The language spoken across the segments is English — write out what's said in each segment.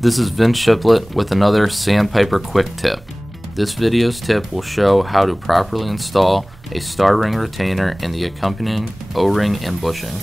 This is Vince Shiplet with another Sandpiper quick tip. This video's tip will show how to properly install a star ring retainer and the accompanying O-ring and bushing.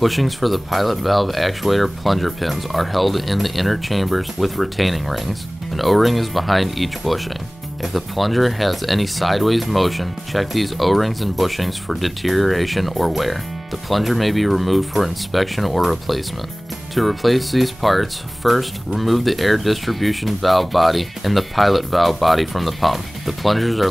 Bushings for the pilot valve actuator plunger pins are held in the inner chambers with retaining rings. An O-ring is behind each bushing. If the plunger has any sideways motion, check these O-rings and bushings for deterioration or wear. The plunger may be removed for inspection or replacement. To replace these parts, first remove the air distribution valve body and the pilot valve body from the pump. The plungers are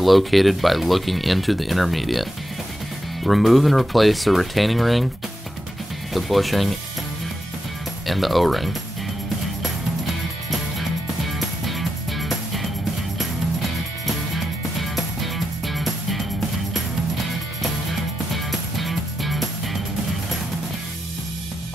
located by looking into the intermediate. Remove and replace the retaining ring, the bushing, and the O-ring.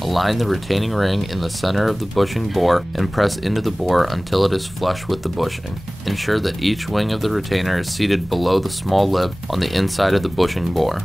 Align the retaining ring in the center of the bushing bore and press into the bore until it is flush with the bushing. Ensure that each wing of the retainer is seated below the small lip on the inside of the bushing bore.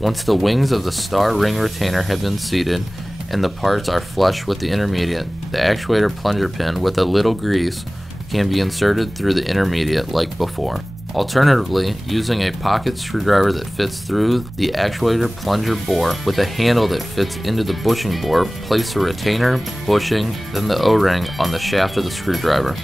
Once the wings of the star ring retainer have been seated and the parts are flush with the intermediate, the actuator plunger pin with a little grease can be inserted through the intermediate like before. Alternatively, using a pocket screwdriver that fits through the actuator plunger bore with a handle that fits into the bushing bore, place the retainer, bushing, then the O-ring on the shaft of the screwdriver.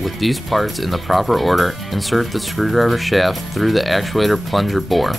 With these parts in the proper order, insert the screwdriver shaft through the actuator plunger bore.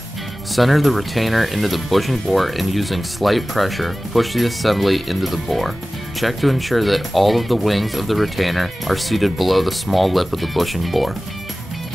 Center the retainer into the bushing bore and using slight pressure, push the assembly into the bore. Check to ensure that all of the wings of the retainer are seated below the small lip of the bushing bore.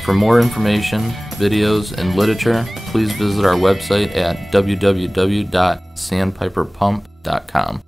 For more information, videos, and literature, please visit our website at www.sandpiperpump.com.